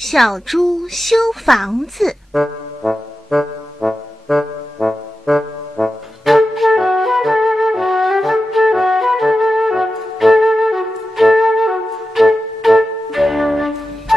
小猪修房子。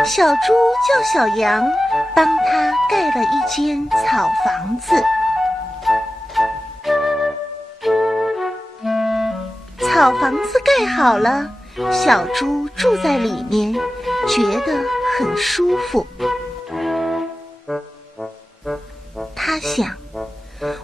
小猪叫小羊帮他盖了一间草房子。草房子盖好了，小猪住在里面，觉得很舒服。他想，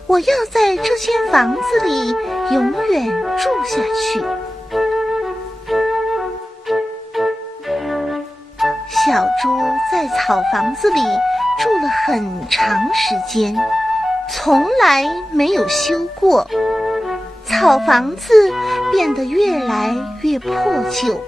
我要在这间房子里永远住下去。小猪在草房子里住了很长时间，从来没有修过。草房子变得越来越破旧。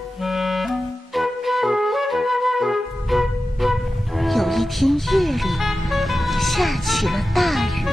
天夜里，下起了大雨，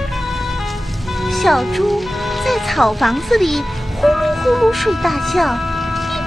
小猪在草房子里呼噜呼噜睡大觉，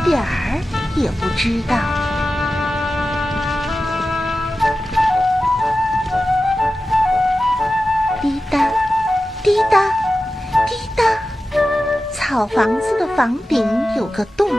一点儿也不知道。滴答滴答，滴答。草房子的房顶有个洞，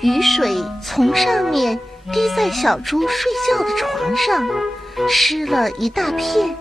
雨水从上面滴在小猪睡觉的床上，湿了一大片。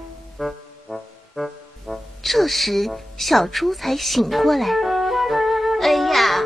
这时，小猪才醒过来。哎呀，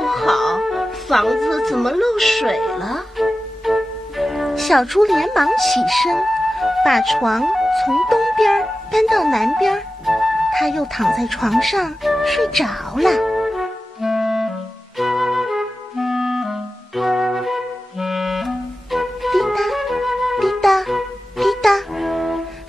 不好，房子怎么漏水了？小猪连忙起身，把床从东边搬到南边。他又躺在床上睡着了。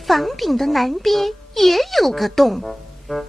房顶的南边也有个洞，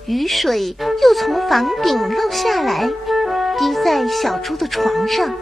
雨水又从房顶漏下来，滴在小猪的床上。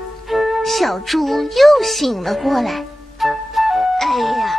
小猪又醒了过来。哎呀，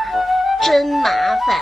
真麻烦！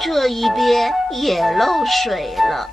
这一边也漏水了。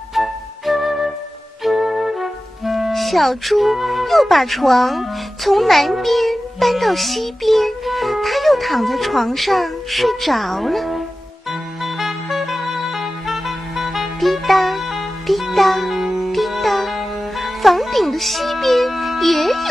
小猪又把床从南边搬到西边，他又躺在床上睡着了。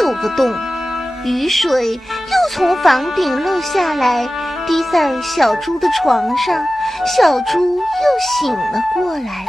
也有个洞，雨水又从房顶漏下来，滴在小猪的床上。小猪又醒了过来。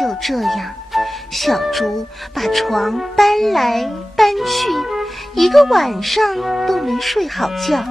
就这样，小猪把床搬来搬去，一个晚上都没睡好觉。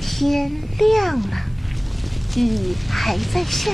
天亮了，雨还在下。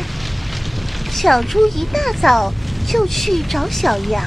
小猪一大早就去找小羊。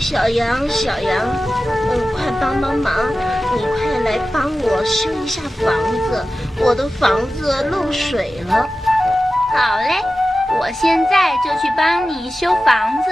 小羊，小羊，嗯，快帮帮忙！你快来帮我修一下房子，我的房子漏水了。好嘞，我现在就去帮你修房子。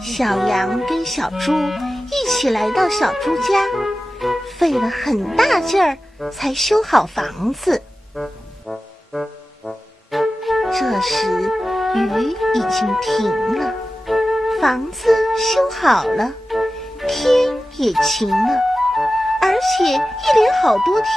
小羊跟小猪一起来到小猪家，费了很大劲儿才修好房子。这时，雨已经停了，房子修好了，天也晴了，而且一连好多天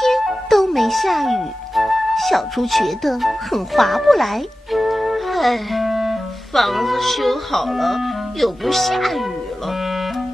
都没下雨。小猪觉得很划不来。唉，房子修好了又不下雨了，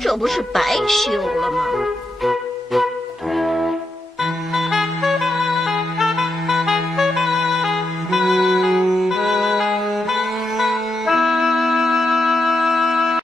这不是白修了吗？